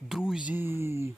Друзі,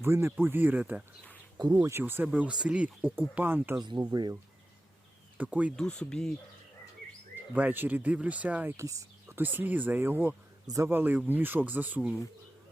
ви не повірите. Коротше, у себе у селі окупанта зловив. Тако йду собі ввечері, дивлюся, якийсь хтось лізе, його завалив, в мішок засунув.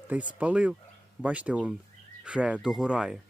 Та й спалив. Бачите, он ще догорає.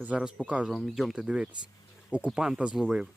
Я зараз покажу вам, йдемте дивитись. Окупанта зловив.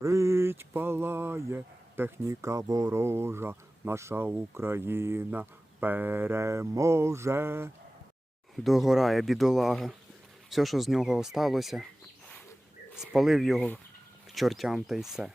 Рить палає, техніка ворожа, наша Україна переможе. Догорає бідолага. Все, що з нього осталося, спалив його к чортям та й все.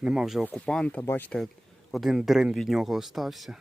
Нема вже окупанта, бачите, один дрин від нього остався.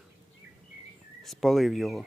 Спалив його.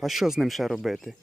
А що з ним ще робити?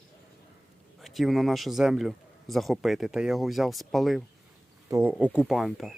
Хотів на нашу землю захопити, та я його взяв, спалив того окупанта.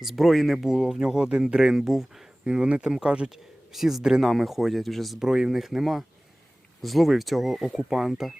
Зброї не було, в нього один дрин був. Вони там кажуть, всі з дринами ходять, вже зброї в них нема. Зловив цього окупанта.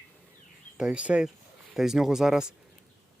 Та й все. Та й з нього зараз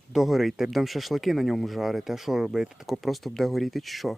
догорить. Та й будемо шашлики на ньому жарити. А що робити? Тако просто буде горіти чи що?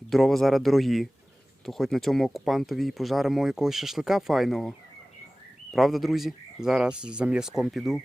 Дрова зараз дорогі. То хоч на цьому окупантові і пожаримо якогось шашлика файного. Правда, друзі? Зараз за м'язком піду.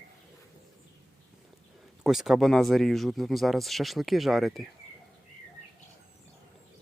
Якось кабана заріжу, зараз шашлики жарити.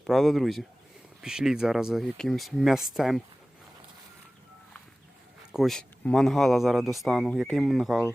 Правда, друзі? Пішліть зараз за якимось м'ясцем. Якогось мангала зараз достану. Який мангал?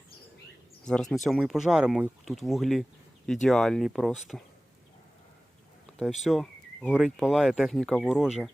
Зараз на цьому і пожаримо. Тут вуглі ідеальні просто. Та й все. Горить палає, техніка ворожа.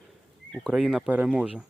Україна переможе.